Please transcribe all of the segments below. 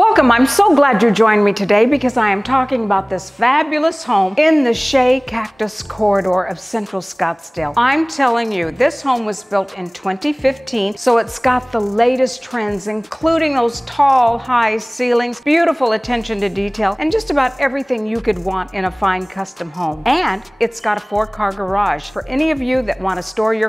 Welcome. I'm so glad you joined me today because I am talking about this fabulous home in the Shea Cactus Corridor of Central Scottsdale. I'm telling you, this home was built in 2015, so it's got the latest trends, including those tall, high ceilings, beautiful attention to detail, and just about everything you could want in a fine custom home. And it's got a four-car garage. For any of you that want to store your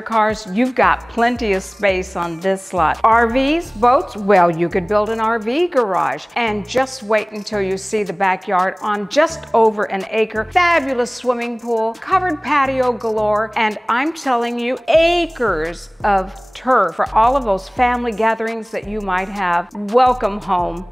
cars, you've got plenty of space on this lot. RVs, boats, well, you could build an RV garage garage. And just wait until you see the backyard on just over an acre. Fabulous swimming pool, covered patio galore, and I'm telling you, acres of turf for all of those family gatherings that you might have. Welcome home.